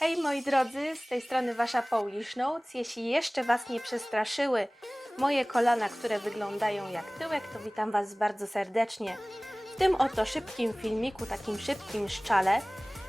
Hej moi drodzy, z tej strony Wasza Polish Notes. Jeśli jeszcze Was nie przestraszyły moje kolana, które wyglądają jak tyłek, to witam Was bardzo serdecznie. W tym oto szybkim filmiku, takim szybkim szczale,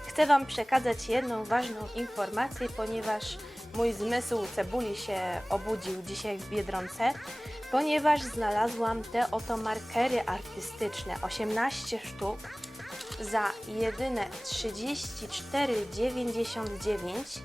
chcę Wam przekazać jedną ważną informację, ponieważ mój zmysł cebuli się obudził dzisiaj w Biedronce, ponieważ znalazłam te oto markery artystyczne, 18 sztuk za jedyne 34,99,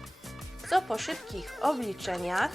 co po szybkich obliczeniach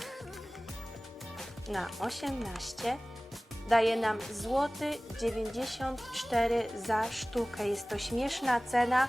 na 18 daje nam złoty 94 za sztukę. Jest to śmieszna cena.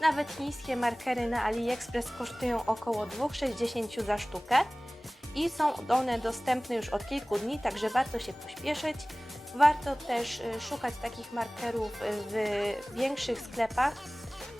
Nawet niskie markery na AliExpress kosztują około 2,60 za sztukę i są one dostępne już od kilku dni, także warto się pośpieszyć. Warto też y, szukać takich markerów y, w większych sklepach,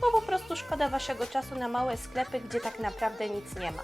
bo po prostu szkoda Waszego czasu na małe sklepy, gdzie tak naprawdę nic nie ma.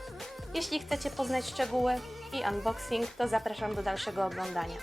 Jeśli chcecie poznać szczegóły i unboxing, to zapraszam do dalszego oglądania.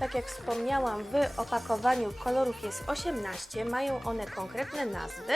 Tak jak wspomniałam, w opakowaniu kolorów jest 18, mają one konkretne nazwy.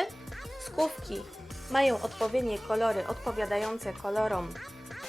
Skówki mają odpowiednie kolory odpowiadające kolorom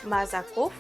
mazaków.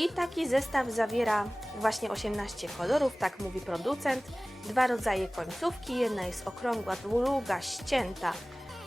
I taki zestaw zawiera właśnie 18 kolorów, tak mówi producent. Dwa rodzaje końcówki, jedna jest okrągła, druga ścięta.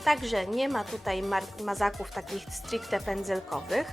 Także nie ma tutaj mazaków takich stricte pędzelkowych.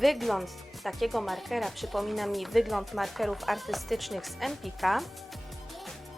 Wygląd takiego markera przypomina mi wygląd markerów artystycznych z Empika,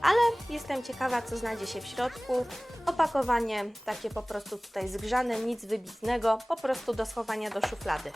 ale jestem ciekawa, co znajdzie się w środku. Opakowanie takie po prostu tutaj zgrzane, nic wybitnego, po prostu do schowania do szuflady.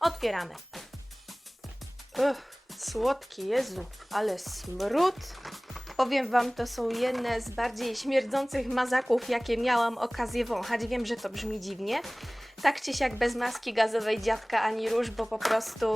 Otwieramy. Ugh, słodki Jezu, ale smród. Powiem Wam, to są jedne z bardziej śmierdzących mazaków, jakie miałam okazję wąchać. Wiem, że to brzmi dziwnie. Tak czy siak bez maski gazowej dziadka ani róż, bo po prostu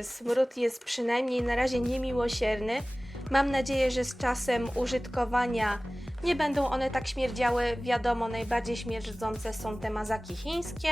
y, smród jest przynajmniej na razie niemiłosierny. Mam nadzieję, że z czasem użytkowania nie będą one tak śmierdziały. Wiadomo, najbardziej śmierdzące są te mazaki chińskie.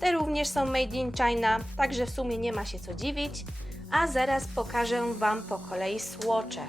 Te również są made in China, także w sumie nie ma się co dziwić. A zaraz pokażę Wam po kolei słocze.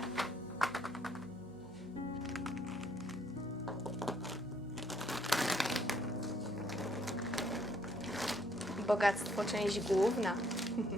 Bogactwo, część główna.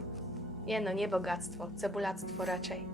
nie no, nie bogactwo, cebulactwo raczej.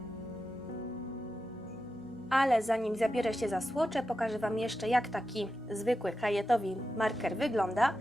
Ale zanim zabierę się za słocze, pokażę Wam jeszcze jak taki zwykły kajetowi marker wygląda.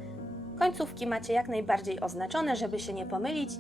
Końcówki macie jak najbardziej oznaczone, żeby się nie pomylić.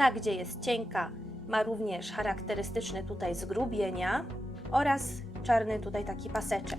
Ta, gdzie jest cienka, ma również charakterystyczny tutaj zgrubienia oraz czarny tutaj taki paseczek.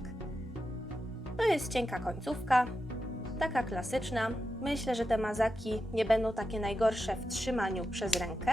To jest cienka końcówka, taka klasyczna. Myślę, że te mazaki nie będą takie najgorsze w trzymaniu przez rękę.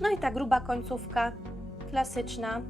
No i ta gruba końcówka, klasyczna.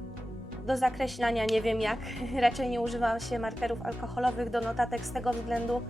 Do zakreślania nie wiem jak, raczej nie używa się markerów alkoholowych do notatek z tego względu,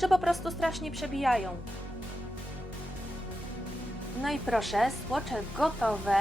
że po prostu strasznie przebijają. No i proszę, słocze gotowe.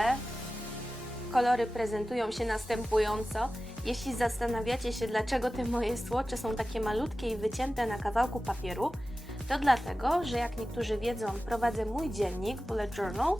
Kolory prezentują się następująco. Jeśli zastanawiacie się, dlaczego te moje słocze są takie malutkie i wycięte na kawałku papieru, to dlatego, że jak niektórzy wiedzą, prowadzę mój dziennik Bullet Journal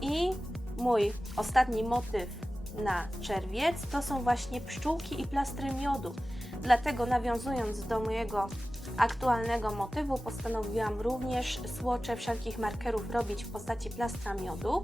i mój ostatni motyw na czerwiec to są właśnie pszczółki i plastry miodu. Dlatego nawiązując do mojego aktualnego motywu postanowiłam również słocze wszelkich markerów robić w postaci plastra miodu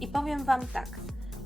i powiem Wam tak,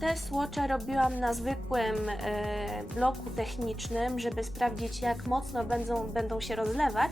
te słocze robiłam na zwykłym e, bloku technicznym, żeby sprawdzić jak mocno będą, będą się rozlewać.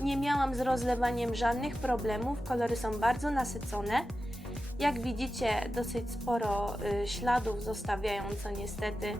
Nie miałam z rozlewaniem żadnych problemów, kolory są bardzo nasycone. Jak widzicie, dosyć sporo y, śladów zostawiają, co niestety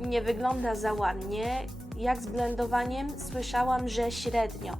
nie wygląda za ładnie. Jak z blendowaniem słyszałam, że średnio.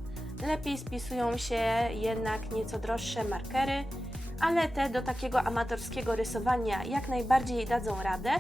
Lepiej spisują się jednak nieco droższe markery, ale te do takiego amatorskiego rysowania jak najbardziej dadzą radę.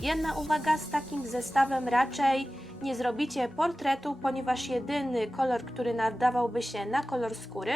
Jedna uwaga, z takim zestawem raczej nie zrobicie portretu, ponieważ jedyny kolor, który nadawałby się na kolor skóry,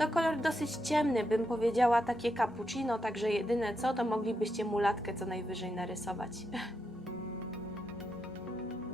to kolor dosyć ciemny, bym powiedziała, takie cappuccino, także jedyne co, to moglibyście mulatkę co najwyżej narysować.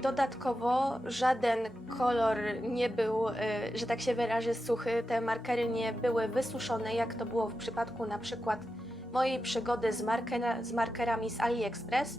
Dodatkowo żaden kolor nie był, y, że tak się wyrażę, suchy. Te markery nie były wysuszone, jak to było w przypadku na przykład mojej przygody z, markera, z markerami z AliExpress.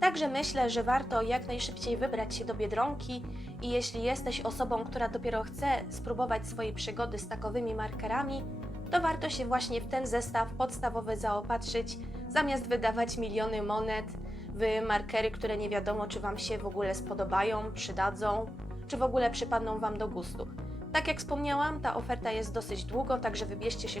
Także myślę, że warto jak najszybciej wybrać się do Biedronki i jeśli jesteś osobą, która dopiero chce spróbować swojej przygody z takowymi markerami, to warto się właśnie w ten zestaw podstawowy zaopatrzyć, zamiast wydawać miliony monet w markery, które nie wiadomo, czy Wam się w ogóle spodobają, przydadzą, czy w ogóle przypadną Wam do gustu. Tak jak wspomniałam, ta oferta jest dosyć długo, także wybierzcie się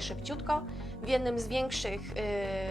szybciutko. W jednym z większych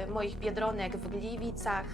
y, moich biedronek w Gliwicach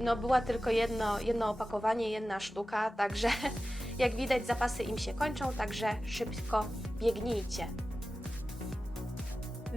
no była tylko jedno, jedno opakowanie, jedna sztuka, także jak widać zapasy im się kończą, także szybko biegnijcie.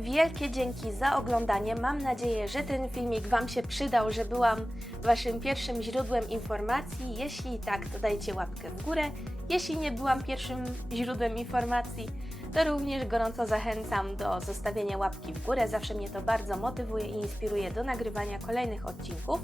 Wielkie dzięki za oglądanie. Mam nadzieję, że ten filmik Wam się przydał, że byłam Waszym pierwszym źródłem informacji. Jeśli tak, to dajcie łapkę w górę. Jeśli nie byłam pierwszym źródłem informacji, to również gorąco zachęcam do zostawienia łapki w górę. Zawsze mnie to bardzo motywuje i inspiruje do nagrywania kolejnych odcinków.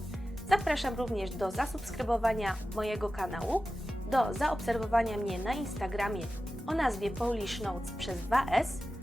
Zapraszam również do zasubskrybowania mojego kanału, do zaobserwowania mnie na Instagramie o nazwie Polish Notes przez 2S.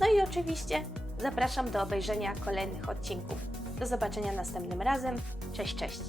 No i oczywiście zapraszam do obejrzenia kolejnych odcinków. Do zobaczenia następnym razem. Cześć, cześć.